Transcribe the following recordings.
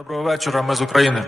Доброго вечора, ми з України.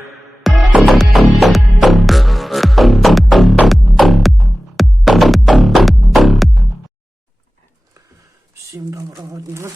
Всім доброго дня.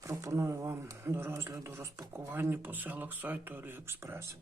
Пропоную вам до розгляду розпакування посилок сайту AliExpress.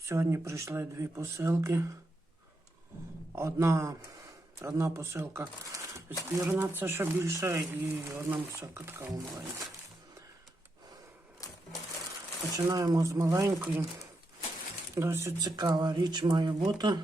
Сьогодні прийшли дві посилки. Одна, одна посилка збірна, це ще більше, і одна посилка така маленька. Починаємо з маленької. Досить цікава річ має бути. Е,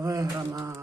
Виграна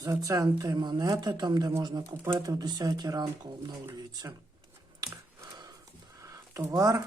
за центи монети, там, де можна купити в 10 ранку обновлюється. Товар,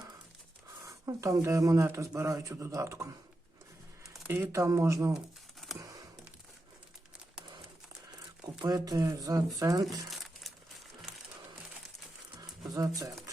ну, там, де монети збирають у додатку. І там можна купити за цент. За цент.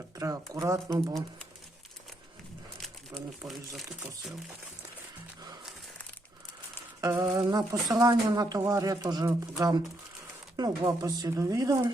Так, треба акуратно, бо не порізати посилку. Е, На посилання на товар я теж дам ну, в описі до відео.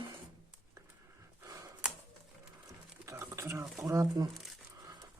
Так, треба акуратно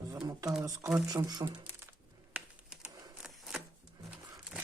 замотали скотчем, що.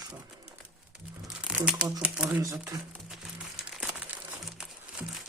що не хочу порізати.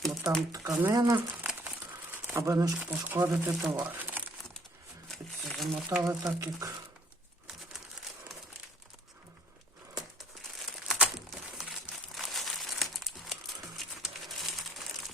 Бо там тканина, аби не пошкодити товар. Це замотали так, як.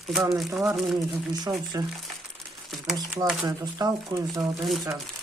Даний товар мені обійшовся з безплатною доставкою за один цент.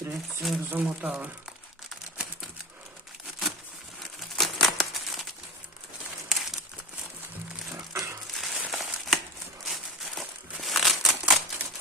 Дивіться, як замотали.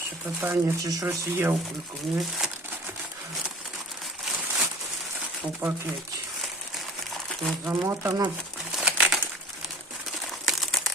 Ще питання, чи щось є у кулькові у пакеті. Тут замотано.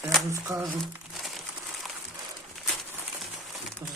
Я вам скажу.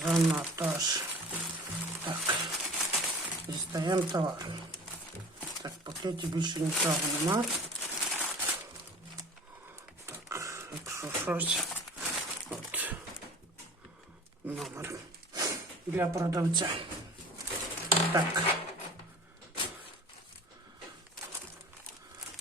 За Наташ. Так. Дістаємо товар. Так, в пакеті більше нічого нема. Так, якщо щось. От номер для продавця. Так.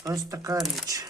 Ось така річ.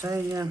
Це є.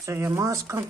Це є маска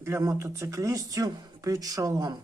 для мотоциклістів під шолом.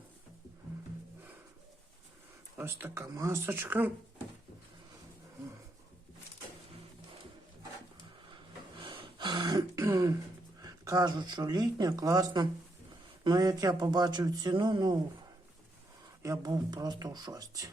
Ось така масочка. Кажуть, що літня, класна. Ну, як я побачив ціну, ну, я був просто в шості.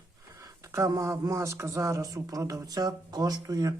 Така маска зараз у продавця коштує.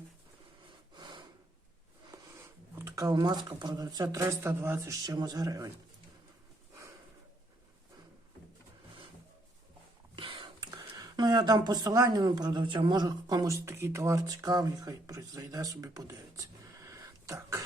Така маска продавця 320 з чимось гривень. Я дам посилання на продавця, може комусь такий товар цікавий, хай зайде собі подивиться. Так.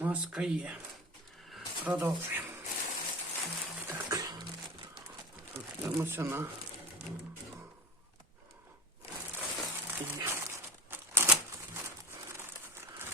Маска є. Продовжуємо. Так. Дивимося на.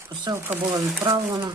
Посилка була відправлена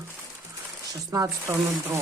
16.02.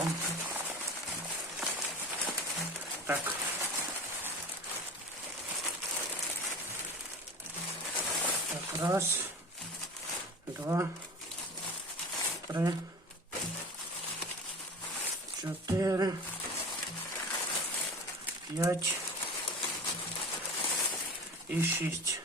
Так. Так, раз, два, три, чотири, п'ять і шість.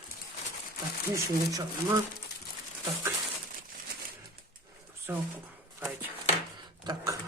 Так, більше нічого нема. Так. Посилку. Гайдь. Так.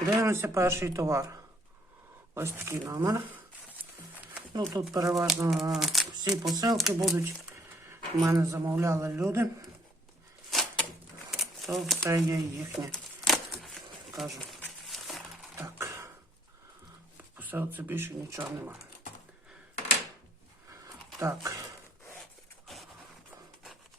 Дивимося перший товар. Ось такий номер. Ну тут переважно всі посилки будуть. У мене замовляли люди. То все є їхнє. Кажу. Так. По посилці більше нічого нема. Так.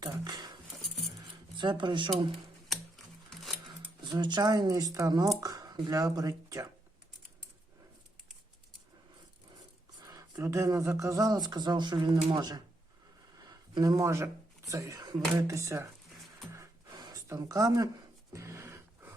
Так. Це прийшов звичайний станок для бриття. Людина заказала, сказав, що він не може. Не може цей бритися станками,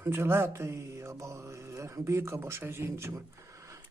джилети або е, бік, або ще з іншими.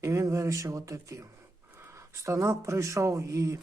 І він вирішив отакий. Станок прийшов і,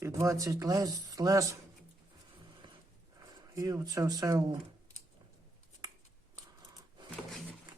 і 20 лес, лес. І це все у,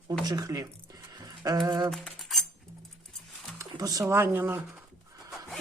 у чехлі. Е, посилання на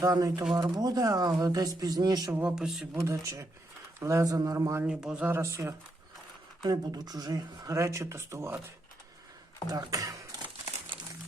даний товар буде, але десь пізніше в описі буде чи леза нормальні, бо зараз я не буду чужі речі тестувати. Так.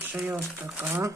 Ще є ось така.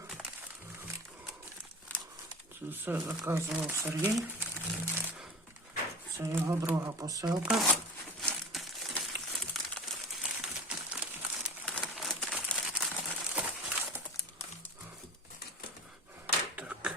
Це все заказував Сергій. Це його друга посилка. Так.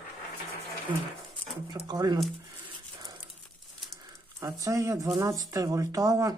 М, це Прикольно. Є 12 вольтова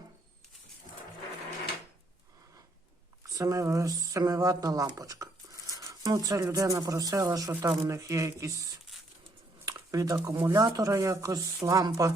7 ватна лампочка. Ну, це людина просила, що там у них є якісь від акумулятора якось лампа.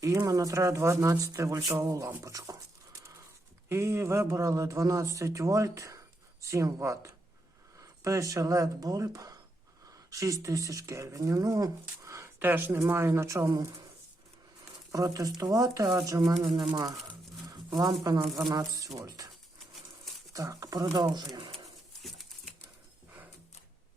І іменно треба 12 вольтову лампочку. І вибрали 12 вольт 7 Вт. Пише LED bulb 6000 кельвінів. Ну, теж немає на чому протестувати, адже в мене нема лампи на 12 вольт. Так, продовжуємо.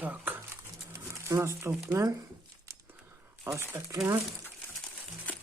Так, наступне. Ось таке.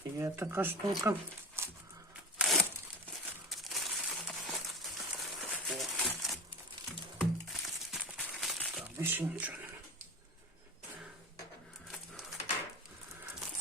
Є така штука. Так, більше нічого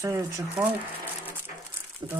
Це є чехол до,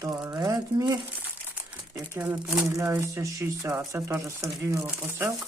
до Redmi. Як я не помиляюся, 6А. Це теж Сергієва посилка.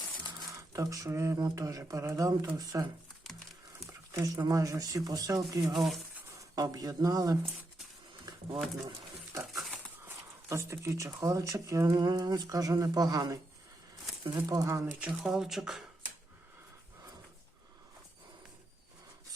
Так що я йому теж передам, то все. Практично майже всі посилки його об'єднали одну. Так. Ось такий чехолчик, я ну, вам скажу непоганий. Непоганий чехолчик.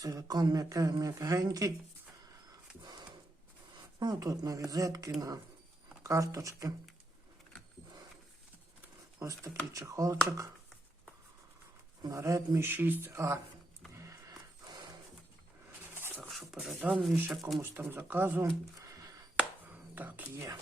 Силикон м'яке- м'якенький. Ну, тут на візитки, на карточки. Ось такий чехолчик на Redmi 6A. Так що передам він ще комусь там заказував. Так, є.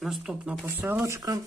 Наступна посилочка.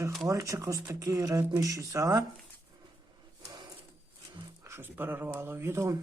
Чехольчик ось такий Redmi 6A. Щось перервало відео.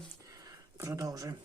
Продовжуємо.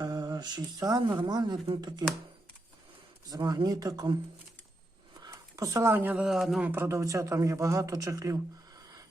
Е, 6A нормальний, ну такий з магнітиком. Посилання до даного продавця там є багато чехлів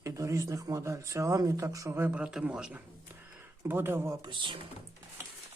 і до різних модель Xiaomi, так що вибрати можна. Буде в описі.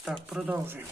Так, продовжуємо.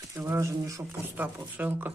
Таке враження, що пуста посилка.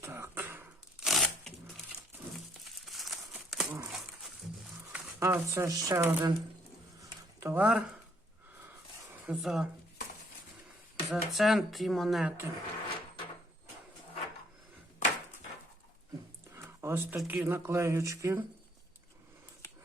Так. О. А це ще один товар за, за цент і монети. Ось такі наклеючки.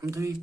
Дві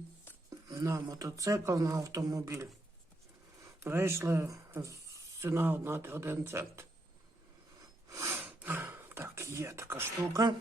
на мотоцикл, на автомобіль. Вийшли ціна одна один цент. Так, є така штука.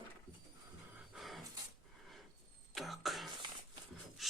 Так.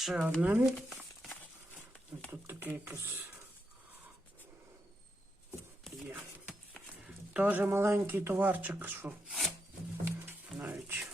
Ще одне. Тут таке якесь є. Теж маленький товарчик, що навіть.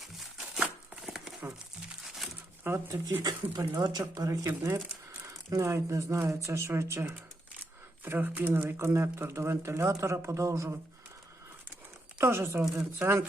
От такий пильочок, перехідник. Навіть не знаю, це швидше трьохпіновий конектор до вентилятора подовжувати. Теж за один цент.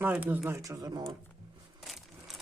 Навіть не знаю, що замовив.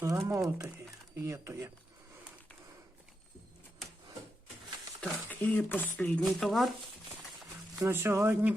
Замовити є, є то є. Так, і останній товар на сьогодні.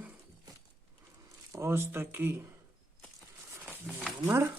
Ось такий Номер.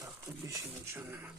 Так, тут більше нічого немає.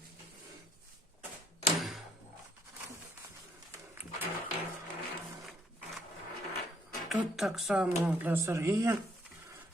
Тут так само для Сергія.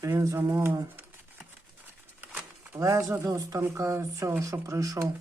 Він замовив лезо до станка цього, що прийшов.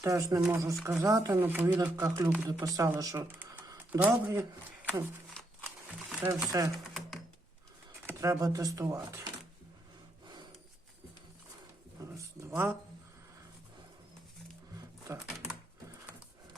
Теж не можу сказати, але по відгуках люди писали, що добрі. Ну, Це все треба тестувати. Раз, два. Так.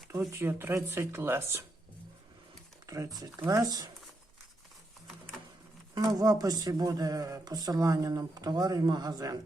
Тут є 30 лес. 30 лес. Ну, в описі буде посилання на товар і магазин.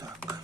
Так.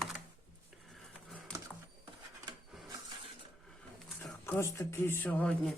Так, ось такий сьогодні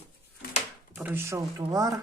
прийшов товар.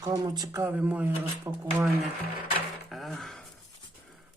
Кому цікаві мої розпакування, е,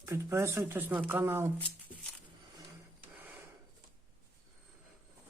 підписуйтесь на канал.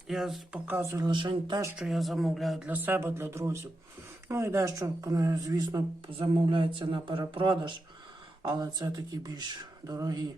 Я показую лише те, що я замовляю для себе, для друзів. Ну і дещо, звісно, замовляється на перепродаж, але це такі більш дорогі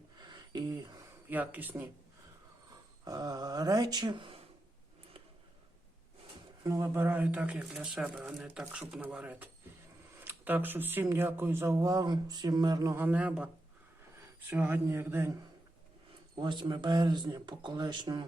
і якісні е, речі. Ну, вибираю так, як для себе, а не так, щоб наварити. Так що всім дякую за увагу, всім мирного неба. Сьогодні як день 8 березня, по колишньому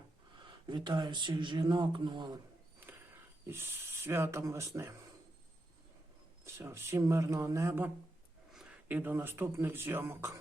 вітаю всіх жінок, ну із святом весни. Все, всім мирного неба і до наступних зйомок.